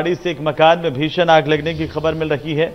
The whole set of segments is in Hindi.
गाड़ी से एक मकान में भीषण आग लगने की खबर मिल रही है।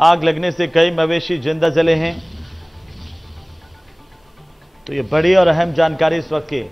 आग लगने से कई मवेशी ज़िंदा जले हैं। तो ये बड़ी और अहम जानकारी इस वक्त की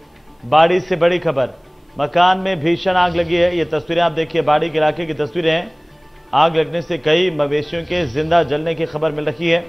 बाड़ी से बड़ी खबर। मकान में भीषण आग लगी है। ये तस्वीरें आप देखिए, बाड़ी के इलाके की तस्वीरें हैं। आग लगने से कई मवेशियों के ज़िंदा जलने की खबर मिल रही है।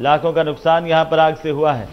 लाखों का नुकसान यहाँ पर आग से हुआ है।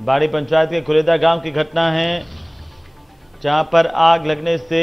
बाड़ी पंचायत के कुरेदा गाँव की घटना है। जहाँ पर आग लगने से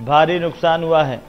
भारी नुकसान हुआ है।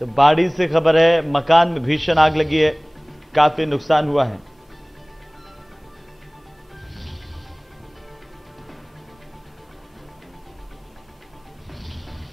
तो बाड़ी से खबर है, मकान में भीषण आग लगी है, काफ़ी नुकसान हुआ है।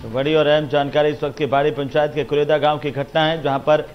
बड़ी और अहम जानकारी इस वक्त की बाड़ी पंचायत के कुरेदा गाँव की घटना है, जहाँ पर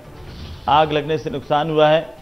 आग लगने से नुकसान हुआ है।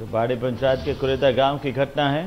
तो बाड़ी पंचायत के कुरेदा गाँव की घटना है।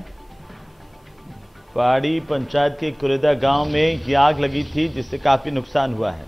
बाड़ी पंचायत के कुरेदा गाँव में ये आग लगी थी, जिससे काफ़ी नुकसान हुआ है।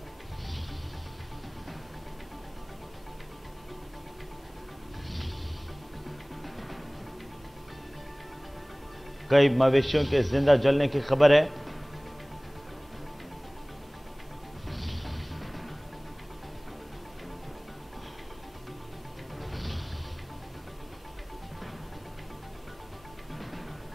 कई मवेशियों के ज़िंदा जलने की खबर है।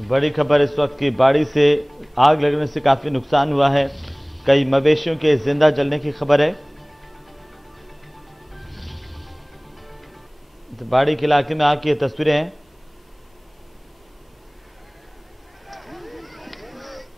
बड़ी खबर इस वक्त की बाड़ी से आग लगने से काफ़ी नुकसान हुआ है। कई मवेशियों के ज़िंदा जलने की खबर है। तो बाड़ी के इलाके में आग की तस्वीरें हैं।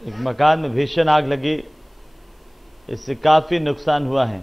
एक मकान में भीषण आग लगी। इससे काफ़ी नुकसान हुआ है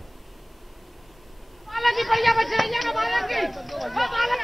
बालक की बढ़िया बच रही है ना बालक की वो बालक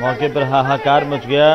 मौके पर हाहाकार मच गया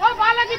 वो बालक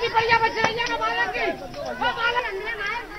की बढ़िया बच रही है बालक की। वो बालक अंडे ना खाएगा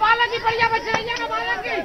बालक की बढ़िया बच रही है बालक की।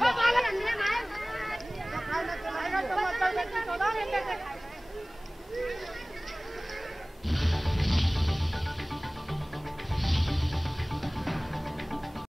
वो बालक अंडे ना खाएगा टमाटर